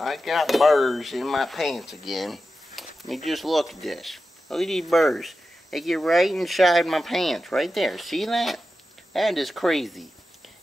I got burrs in my pants again. Let me just look at this. Look at these burrs. They get right inside my pants, right there. See that? That is crazy.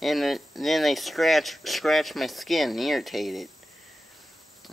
And then they scratch scratch my skin and irritate it.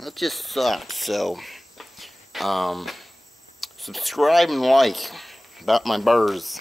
That just sucks. So, um, subscribe and like about my burrs.